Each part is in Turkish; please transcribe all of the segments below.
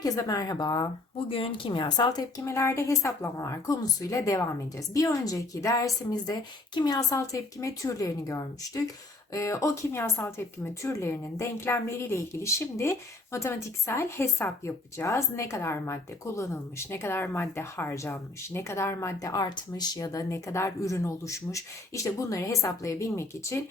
Herkese merhaba. Bugün kimyasal tepkimelerde hesaplamalar konusuyla devam edeceğiz. Bir önceki dersimizde kimyasal tepkime türlerini görmüştük. Ee, o kimyasal tepkime türlerinin denklemleriyle ilgili şimdi matematiksel hesap yapacağız. Ne kadar madde kullanılmış, ne kadar madde harcanmış, ne kadar madde artmış ya da ne kadar ürün oluşmuş. İşte bunları hesaplayabilmek için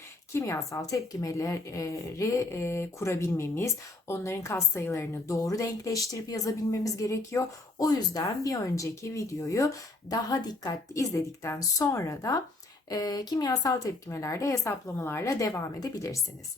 kimyasal tepkimeleri e, kurabilmemiz, onların katsayılarını doğru denkleştirip yazabilmemiz gerekiyor. O yüzden bir önceki videoyu daha dikkatli izledikten sonra da e, kimyasal tepkimelerde hesaplamalarla devam edebilirsiniz.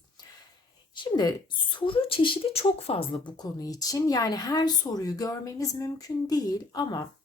Şimdi soru çeşidi çok fazla bu konu için. Yani her soruyu görmemiz mümkün değil ama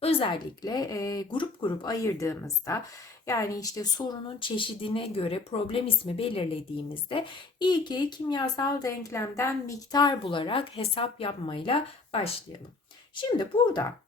özellikle e, grup grup ayırdığımızda yani işte sorunun çeşidine göre problem ismi belirlediğimizde ilki kimyasal denklemden miktar bularak hesap yapmayla başlayalım. Şimdi burada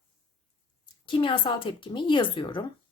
kimyasal tepkimi yazıyorum.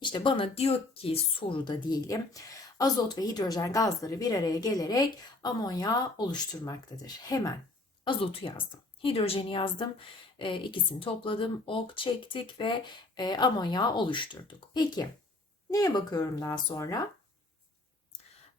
İşte bana diyor ki soruda diyelim azot ve hidrojen gazları bir araya gelerek amonya oluşturmaktadır. Hemen azotu yazdım. Hidrojeni yazdım. E, ikisini topladım. Ok çektik ve e, amonya oluşturduk. Peki neye bakıyorum daha sonra?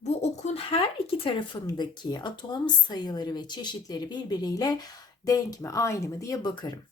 Bu okun her iki tarafındaki atom sayıları ve çeşitleri birbiriyle denk mi, aynı mı diye bakarım.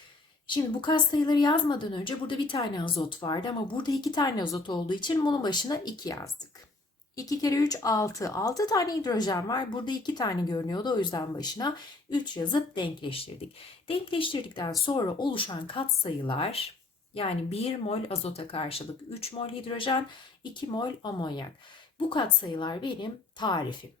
Şimdi bu kas sayıları yazmadan önce burada bir tane azot vardı ama burada iki tane azot olduğu için bunun başına 2 yazdık. 2 kere 3 6. 6 tane hidrojen var. Burada 2 tane görünüyordu. O yüzden başına 3 yazıp denkleştirdik. Denkleştirdikten sonra oluşan kat sayılar yani 1 mol azota karşılık 3 mol hidrojen, 2 mol amonyak. Bu kat sayılar benim tarifim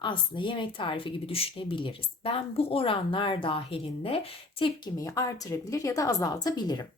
aslında yemek tarifi gibi düşünebiliriz. Ben bu oranlar dahilinde tepkimeyi artırabilir ya da azaltabilirim.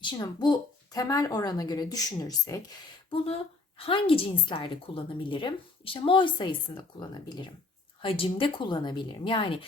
Şimdi bu temel orana göre düşünürsek bunu hangi cinslerde kullanabilirim? İşte mol sayısında kullanabilirim. Hacimde kullanabilirim. Yani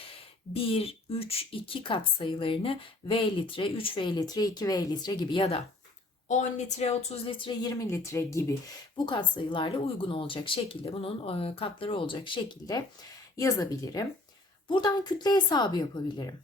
1, 3, 2 kat sayılarını V litre, 3 V litre, 2 V litre gibi ya da 10 litre, 30 litre, 20 litre gibi bu katsayılarla uygun olacak şekilde bunun e, katları olacak şekilde yazabilirim. Buradan kütle hesabı yapabilirim.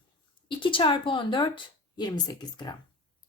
2 çarpı 14 28 gram.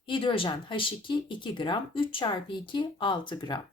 Hidrojen H2 2 gram. 3 çarpı 2 6 gram.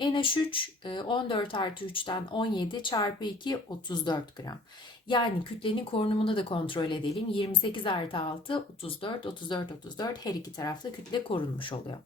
NH3 14 artı 3'ten 17 çarpı 2 34 gram. Yani kütlenin korunumunu da kontrol edelim. 28 artı 6 34 34 34 her iki tarafta kütle korunmuş oluyor.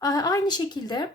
Aynı şekilde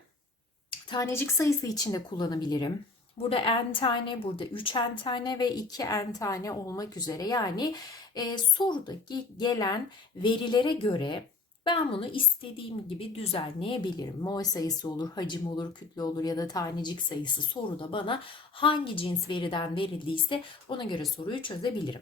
tanecik sayısı için de kullanabilirim. Burada n tane, burada 3 n tane ve 2 n tane olmak üzere. Yani e, sorudaki gelen verilere göre ben bunu istediğim gibi düzenleyebilirim. Mol sayısı olur, hacim olur, kütle olur ya da tanecik sayısı soruda bana hangi cins veriden verildiyse ona göre soruyu çözebilirim.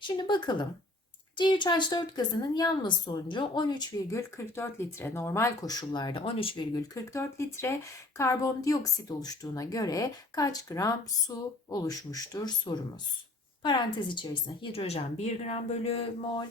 Şimdi bakalım. C3H4 gazının yanması sonucu 13,44 litre normal koşullarda 13,44 litre karbondioksit oluştuğuna göre kaç gram su oluşmuştur sorumuz. Parantez içerisinde hidrojen 1 gram bölü mol,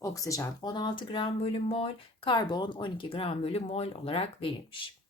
oksijen 16 gram bölü mol, karbon 12 gram bölü mol olarak verilmiş.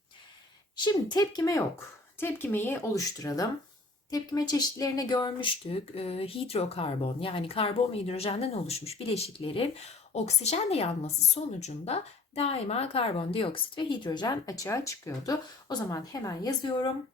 Şimdi tepkime yok. Tepkimeyi oluşturalım. Tepkime çeşitlerini görmüştük. E, hidrokarbon yani karbon ve hidrojenden oluşmuş bileşiklerin oksijenle yanması sonucunda daima karbondioksit ve hidrojen açığa çıkıyordu. O zaman hemen yazıyorum.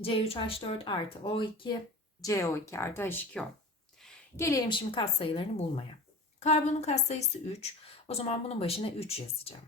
C3H4 artı O2, CO2 artı H2O. Gelelim şimdi katsayılarını bulmaya. Karbonun katsayısı 3. O zaman bunun başına 3 yazacağım.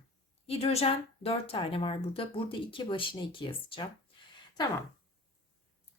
Hidrojen 4 tane var burada. Burada 2 başına 2 yazacağım. Tamam.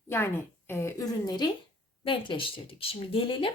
Yani e, ürünleri denkleştirdik. Şimdi gelelim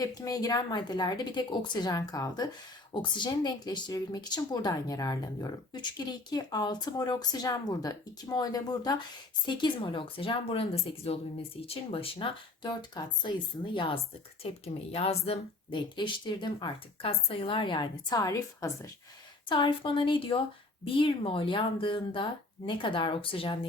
tepkimeye giren maddelerde bir tek oksijen kaldı. Oksijeni denkleştirebilmek için buradan yararlanıyorum. 3 kere 2 6 mol oksijen burada. 2 mol de burada. 8 mol oksijen. Buranın da 8 olabilmesi için başına 4 kat sayısını yazdık. Tepkimeyi yazdım. Denkleştirdim. Artık kat sayılar yani tarif hazır. Tarif bana ne diyor? 1 mol yandığında ne kadar oksijenle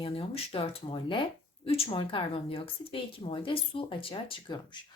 yanıyormuş? 4 molle. 3 mol karbondioksit ve 2 mol de su açığa çıkıyormuş.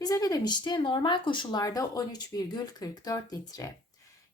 Bize ne demişti? Normal koşullarda 13,44 litre.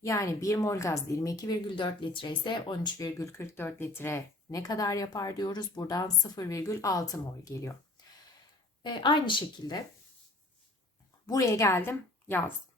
Yani 1 mol gaz 22,4 litre ise 13,44 litre ne kadar yapar diyoruz. Buradan 0,6 mol geliyor. E, aynı şekilde buraya geldim yazdım.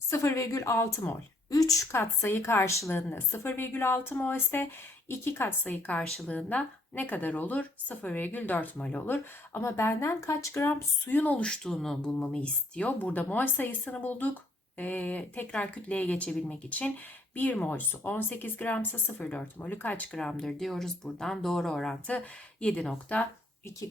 0,6 mol. 3 katsayı karşılığında 0,6 mol ise 2 katsayı karşılığında ne kadar olur? 0,4 mol olur. Ama benden kaç gram suyun oluştuğunu bulmamı istiyor. Burada mol sayısını bulduk. Ee, tekrar kütleye geçebilmek için 1 mol su 18 gramsa 0,4 molü kaç gramdır diyoruz. Buradan doğru orantı 7,2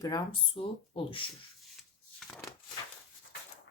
gram su oluşur.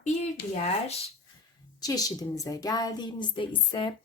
Bir diğer çeşidimize geldiğimizde ise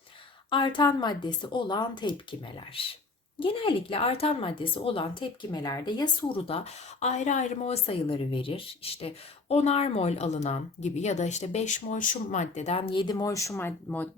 artan maddesi olan tepkimeler. Genellikle artan maddesi olan tepkimelerde ya soruda ayrı ayrı mol sayıları verir. İşte 10'ar mol alınan gibi ya da işte 5 mol şu maddeden 7 mol şu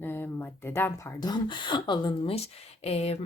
e, maddeden pardon alınmış e,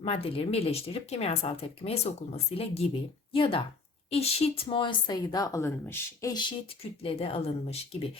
maddelerin birleştirilip kimyasal tepkimeye sokulmasıyla gibi ya da eşit mol sayıda alınmış, eşit kütlede alınmış gibi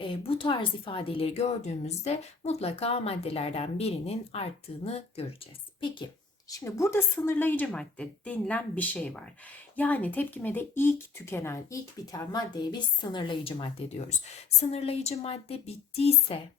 e, bu tarz ifadeleri gördüğümüzde mutlaka maddelerden birinin arttığını göreceğiz. Peki şimdi burada sınırlayıcı madde denilen bir şey var. Yani tepkimede ilk tükenen, ilk biten maddeye biz sınırlayıcı madde diyoruz. Sınırlayıcı madde bittiyse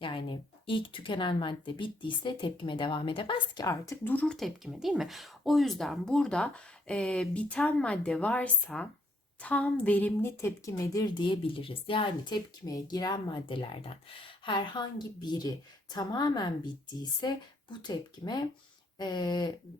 yani ilk tükenen madde bittiyse tepkime devam edemez ki artık durur tepkime değil mi? O yüzden burada e, biten madde varsa tam verimli tepkimedir diyebiliriz. Yani tepkimeye giren maddelerden herhangi biri tamamen bittiyse bu tepkime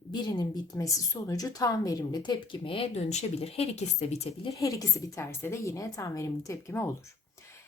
birinin bitmesi sonucu tam verimli tepkimeye dönüşebilir. Her ikisi de bitebilir. Her ikisi biterse de yine tam verimli tepkime olur.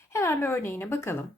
Hemen bir örneğine bakalım.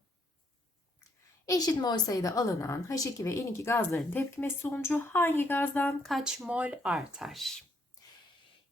Eşit mol sayıda alınan H2 ve N2 gazların tepkimesi sonucu hangi gazdan kaç mol artar?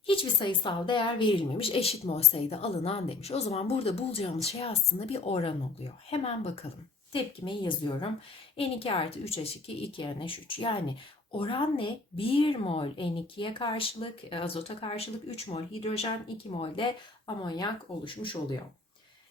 Hiçbir sayısal değer verilmemiş eşit mol sayıda alınan demiş. O zaman burada bulacağımız şey aslında bir oran oluyor. Hemen bakalım. Tepkimeyi yazıyorum. N2 artı 3H2 2NH3 yani oran ne? 1 mol N2'ye karşılık azota karşılık 3 mol hidrojen 2 mol de amonyak oluşmuş oluyor.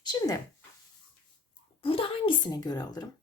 Şimdi burada hangisine göre alırım?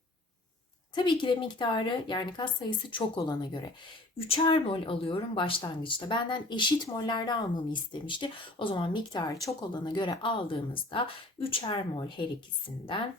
Tabii ki de miktarı yani kas sayısı çok olana göre. 3'er mol alıyorum başlangıçta. Benden eşit mollerde almamı istemişti. O zaman miktarı çok olana göre aldığımızda 3'er mol her ikisinden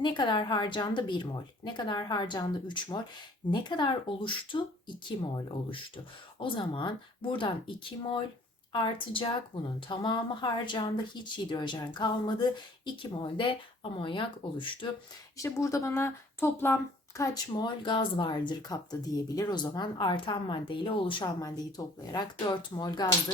ne kadar harcandı 1 mol, ne kadar harcandı 3 mol, ne kadar oluştu 2 mol oluştu. O zaman buradan 2 mol artacak. Bunun tamamı harcandı. Hiç hidrojen kalmadı. 2 mol de amonyak oluştu. İşte burada bana toplam kaç mol gaz vardır kapta diyebilir. O zaman artan madde ile oluşan maddeyi toplayarak 4 mol gaz da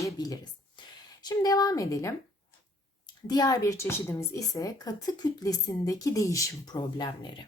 diyebiliriz. Şimdi devam edelim. Diğer bir çeşidimiz ise katı kütlesindeki değişim problemleri.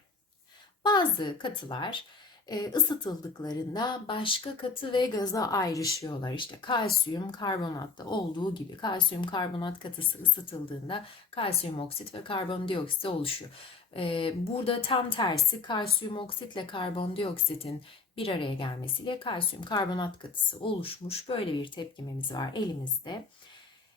Bazı katılar e, ısıtıldıklarında başka katı ve gaza ayrışıyorlar. İşte kalsiyum karbonatta olduğu gibi kalsiyum karbonat katısı ısıtıldığında kalsiyum oksit ve karbondioksit oluşuyor. E, burada tam tersi kalsiyum oksitle karbondioksitin bir araya gelmesiyle kalsiyum karbonat katısı oluşmuş. Böyle bir tepkimemiz var elimizde.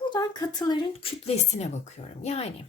Buradan katıların kütlesine bakıyorum. Yani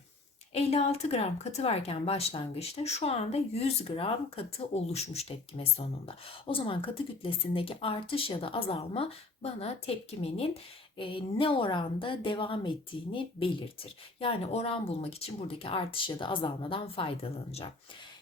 56 gram katı varken başlangıçta şu anda 100 gram katı oluşmuş tepkime sonunda. O zaman katı kütlesindeki artış ya da azalma bana tepkimenin e, ne oranda devam ettiğini belirtir. Yani oran bulmak için buradaki artış ya da azalmadan faydalanacağım.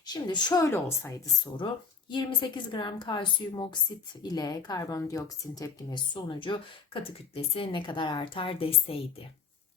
Şimdi şöyle olsaydı soru 28 gram kalsiyum oksit ile karbondioksitin tepkimesi sonucu katı kütlesi ne kadar artar deseydi.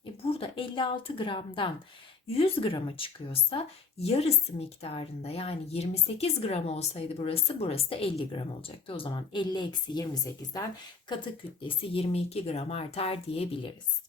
E burada 56 gramdan 100 grama çıkıyorsa yarısı miktarında yani 28 gram olsaydı burası burası da 50 gram olacaktı. O zaman 50 eksi 28'den katı kütlesi 22 gram artar diyebiliriz.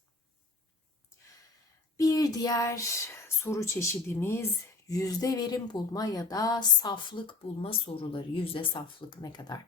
Bir diğer soru çeşidimiz yüzde verim bulma ya da saflık bulma soruları. Yüzde saflık ne kadar?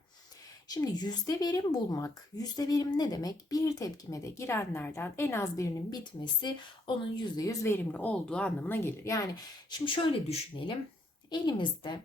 Şimdi yüzde verim bulmak, yüzde verim ne demek? Bir tepkimede girenlerden en az birinin bitmesi onun yüzde yüz verimli olduğu anlamına gelir. Yani şimdi şöyle düşünelim. Elimizde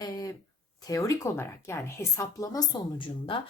e, teorik olarak yani hesaplama sonucunda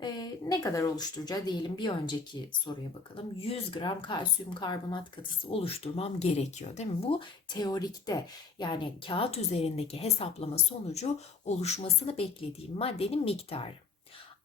e, ne kadar oluşturacağı diyelim bir önceki soruya bakalım. 100 gram kalsiyum karbonat katısı oluşturmam gerekiyor değil mi? Bu teorikte yani kağıt üzerindeki hesaplama sonucu oluşmasını beklediğim maddenin miktarı.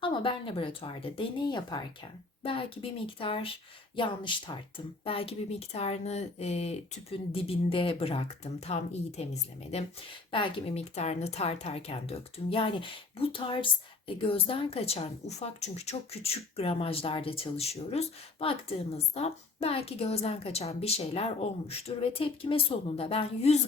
Ama ben laboratuvarda deney yaparken Belki bir miktar yanlış tarttım. Belki bir miktarını e, tüpün dibinde bıraktım. Tam iyi temizlemedim. Belki bir miktarını tartarken döktüm. Yani bu tarz gözden kaçan ufak çünkü çok küçük gramajlarda çalışıyoruz. Baktığımızda belki gözden kaçan bir şeyler olmuştur ve tepkime sonunda ben 100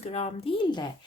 gram değil de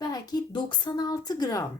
belki 96 gram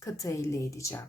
katı elde edeceğim.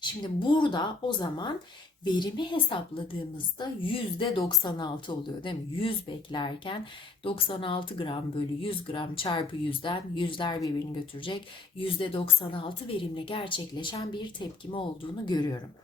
Şimdi burada o zaman verimi hesapladığımızda yüzde 96 oluyor değil mi? 100 beklerken 96 gram bölü 100 gram çarpı 100'den yüzler birbirini götürecek. Yüzde 96 verimle gerçekleşen bir tepkime olduğunu görüyorum.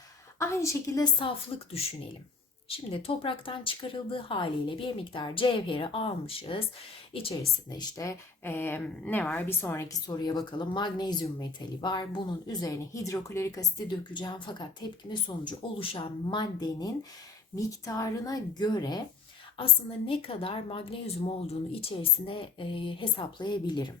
Aynı şekilde saflık düşünelim. Şimdi topraktan çıkarıldığı haliyle bir miktar cevheri almışız. İçerisinde işte e, ne var bir sonraki soruya bakalım. Magnezyum metali var. Bunun üzerine hidroklorik asiti dökeceğim fakat tepkime sonucu oluşan maddenin miktarına göre aslında ne kadar magnezyum olduğunu içerisinde e, hesaplayabilirim.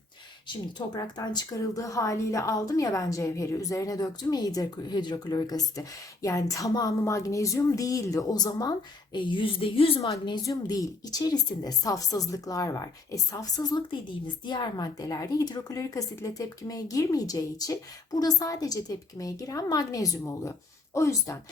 Şimdi topraktan çıkarıldığı haliyle aldım ya ben cevheri üzerine döktüm ya hidroklorik asiti. Yani tamamı magnezyum değildi. O zaman %100 e, magnezyum değil. İçerisinde safsızlıklar var. E, safsızlık dediğimiz diğer maddelerde hidroklorik asitle tepkimeye girmeyeceği için burada sadece tepkimeye giren magnezyum oluyor. O yüzden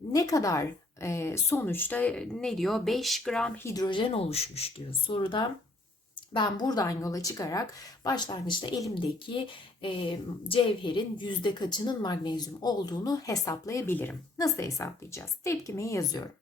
ne kadar e, sonuçta ne diyor 5 gram hidrojen oluşmuş diyor soruda. Ben buradan yola çıkarak başlangıçta elimdeki e, cevherin yüzde kaçının magnezyum olduğunu hesaplayabilirim. Nasıl hesaplayacağız? Tepkimeyi yazıyorum.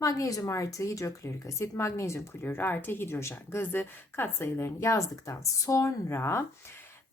Magnezyum artı hidroklorik asit, magnezyum klorür artı hidrojen gazı katsayılarını yazdıktan sonra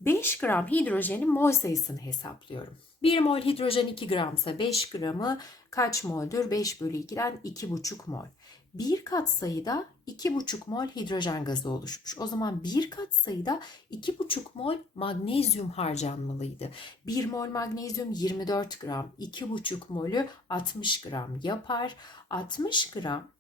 5 gram hidrojenin mol sayısını hesaplıyorum. 1 mol hidrojen 2 gramsa 5 gramı kaç moldür? 5 bölü 2'den 2,5 mol bir kat sayıda 2,5 mol hidrojen gazı oluşmuş. O zaman bir kat sayıda 2,5 mol magnezyum harcanmalıydı. 1 mol magnezyum 24 gram, 2,5 molü 60 gram yapar. 60 gram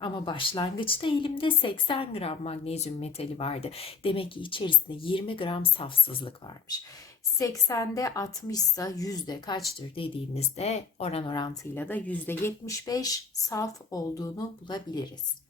ama başlangıçta elimde 80 gram magnezyum metali vardı. Demek ki içerisinde 20 gram safsızlık varmış. 80'de 60 ise yüzde kaçtır dediğimizde oran orantıyla da yüzde 75 saf olduğunu bulabiliriz.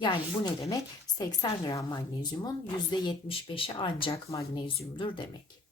Yani bu ne demek? 80 gram magnezyumun yüzde 75'i ancak magnezyumdur demek.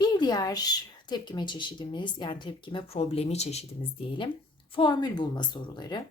Bir diğer tepkime çeşidimiz yani tepkime problemi çeşidimiz diyelim. Formül bulma soruları.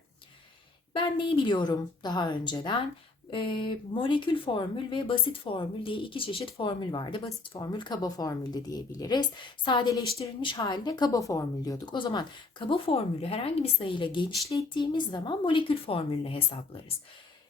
Ben neyi biliyorum daha önceden? E, molekül formül ve basit formül diye iki çeşit formül vardı. Basit formül kaba formül diyebiliriz. Sadeleştirilmiş haline kaba formül diyorduk. O zaman kaba formülü herhangi bir sayıyla genişlettiğimiz zaman molekül formülünü hesaplarız.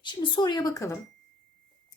Şimdi soruya bakalım.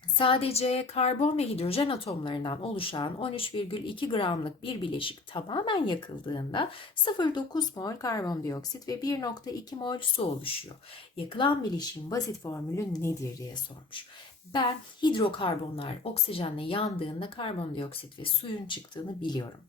Sadece karbon ve hidrojen atomlarından oluşan 13,2 gramlık bir bileşik tamamen yakıldığında 0,9 mol karbondioksit ve 1,2 mol su oluşuyor. Yakılan bileşiğin basit formülü nedir diye sormuş. Ben hidrokarbonlar oksijenle yandığında karbondioksit ve suyun çıktığını biliyorum.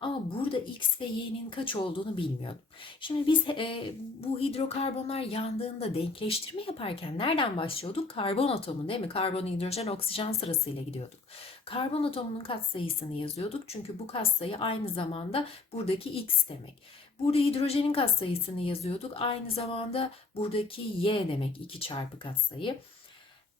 Ama burada X ve Y'nin kaç olduğunu bilmiyordum. Şimdi biz e, bu hidrokarbonlar yandığında denkleştirme yaparken nereden başlıyorduk? Karbon atomu değil mi? Karbon, hidrojen, oksijen sırasıyla gidiyorduk. Karbon atomunun katsayısını yazıyorduk. Çünkü bu katsayı aynı zamanda buradaki X demek. Burada hidrojenin katsayısını yazıyorduk. Aynı zamanda buradaki Y demek 2 çarpı katsayı.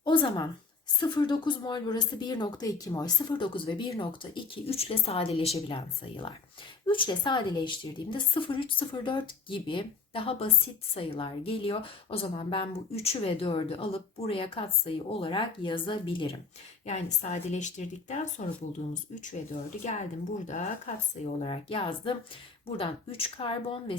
O zaman 0,9 mol burası 1,2 mol. 0,9 ve 1,2 3 ile sadeleşebilen sayılar. 3 ile sadeleştirdiğimde 0,3, 0,4 gibi daha basit sayılar geliyor. O zaman ben bu 3'ü ve 4'ü alıp buraya katsayı olarak yazabilirim. Yani sadeleştirdikten sonra bulduğumuz 3 ve 4'ü geldim burada katsayı olarak yazdım. Buradan 3 karbon ve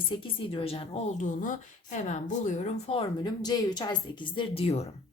8 hidrojen olduğunu hemen buluyorum. Formülüm C3H8'dir diyorum.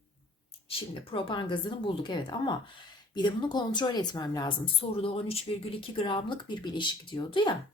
Şimdi propan gazını bulduk evet ama bir de bunu kontrol etmem lazım. Soruda 13,2 gramlık bir bileşik diyordu ya.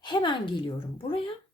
Hemen geliyorum buraya.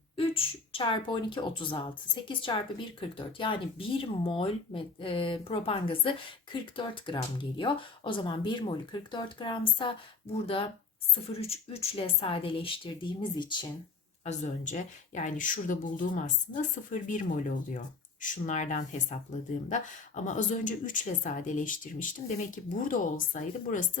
3 çarpı 12 36. 8 çarpı 1 44. Yani 1 mol e, propan gazı 44 gram geliyor. O zaman 1 molü 44 gramsa burada 0,3 3 ile sadeleştirdiğimiz için az önce yani şurada bulduğum aslında 0,1 mol oluyor şunlardan hesapladığımda ama az önce 3 ile sadeleştirmiştim. Demek ki burada olsaydı burası da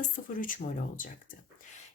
0,3 mol olacaktı.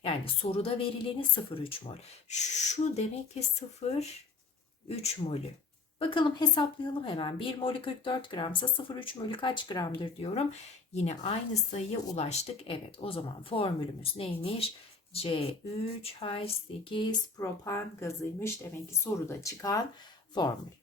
Yani soruda verileni 0,3 mol. Şu demek ki 0,3 molü. Bakalım hesaplayalım hemen. 1 molü 44 gramsa 0,3 molü kaç gramdır diyorum. Yine aynı sayıya ulaştık. Evet o zaman formülümüz neymiş? C3H8 propan gazıymış. Demek ki soruda çıkan formül.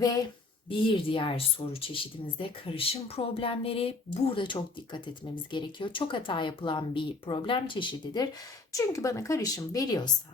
Ve bir diğer soru çeşidimizde karışım problemleri. Burada çok dikkat etmemiz gerekiyor. Çok hata yapılan bir problem çeşididir. Çünkü bana karışım veriyorsa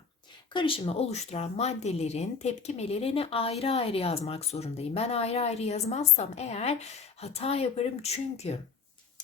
karışımı oluşturan maddelerin tepkimelerini ayrı ayrı yazmak zorundayım. Ben ayrı ayrı yazmazsam eğer hata yaparım çünkü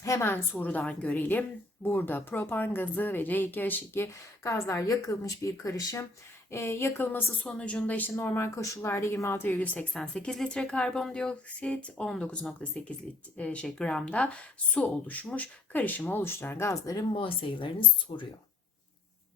Hemen sorudan görelim. Burada propan gazı ve C2H2 gazlar yakılmış bir karışım. Ee, yakılması sonucunda işte normal koşullarda 26,88 litre karbondioksit, 19,8 litre şey, gramda su oluşmuş. Karışımı oluşturan gazların mol sayılarını soruyor.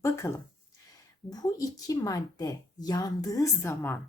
Bakalım. Bu iki madde yandığı zaman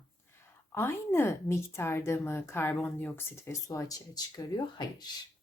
aynı miktarda mı karbondioksit ve su açığa çıkarıyor? Hayır.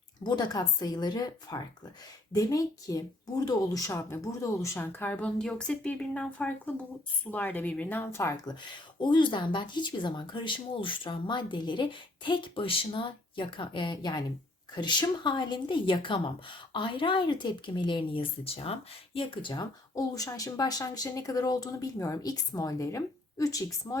Burada katsayıları farklı. Demek ki burada oluşan ve burada oluşan karbondioksit birbirinden farklı, bu sular da birbirinden farklı. O yüzden ben hiçbir zaman karışımı oluşturan maddeleri tek başına yaka, e, yani karışım halinde yakamam. Ayrı ayrı tepkimelerini yazacağım, yakacağım. Oluşan şimdi başlangıçta ne kadar olduğunu bilmiyorum. X mol derim. 3x mol,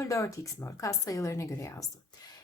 4x mol kas sayılarına göre yazdım.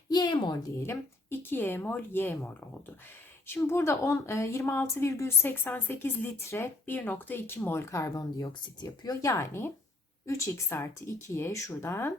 Y mol diyelim. 2y mol, y mol oldu. Şimdi burada 10, 26,88 litre 1.2 mol karbondioksit yapıyor. Yani 3x artı 2y şuradan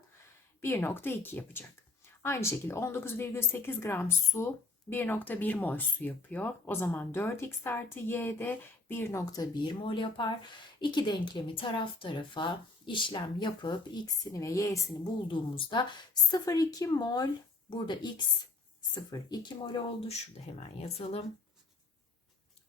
1.2 yapacak. Aynı şekilde 19,8 gram su 1.1 mol su yapıyor. O zaman 4x artı y de 1.1 mol yapar. İki denklemi taraf tarafa işlem yapıp x'ini ve y'sini bulduğumuzda 0,2 mol burada x 0,2 mol oldu. Şurada hemen yazalım.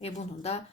Ve bunun da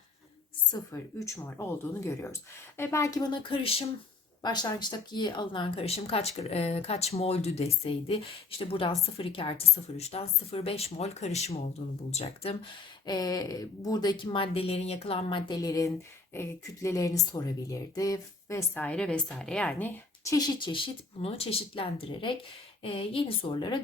0,3 mol olduğunu görüyoruz. E belki bana karışım başlangıçtaki alınan karışım kaç e, kaç moldü deseydi işte buradan 0,2 artı 0,3'ten 0,5 mol karışım olduğunu bulacaktım. E, buradaki maddelerin yakılan maddelerin e, kütlelerini sorabilirdi vesaire vesaire yani çeşit çeşit bunu çeşitlendirerek yeni sorulara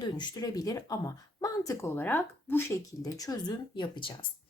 dönüştürebilir ama mantık olarak bu şekilde çözüm yapacağız.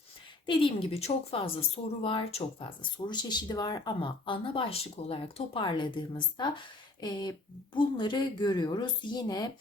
Dediğim gibi çok fazla soru var, çok fazla soru çeşidi var ama ana başlık olarak toparladığımızda e, bunları görüyoruz. Yine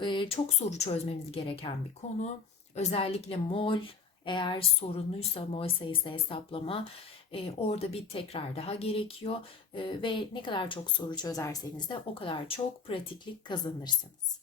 e, çok soru çözmemiz gereken bir konu. Özellikle mol eğer sorunluysa mol sayısı hesaplama e, orada bir tekrar daha gerekiyor e, ve ne kadar çok soru çözerseniz de o kadar çok pratiklik kazanırsınız.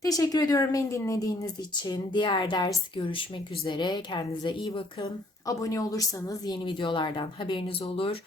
Teşekkür ediyorum beni dinlediğiniz için. Diğer ders görüşmek üzere. Kendinize iyi bakın. Abone olursanız yeni videolardan haberiniz olur.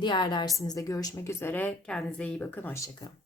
Diğer dersimizde görüşmek üzere. Kendinize iyi bakın. Hoşçakalın.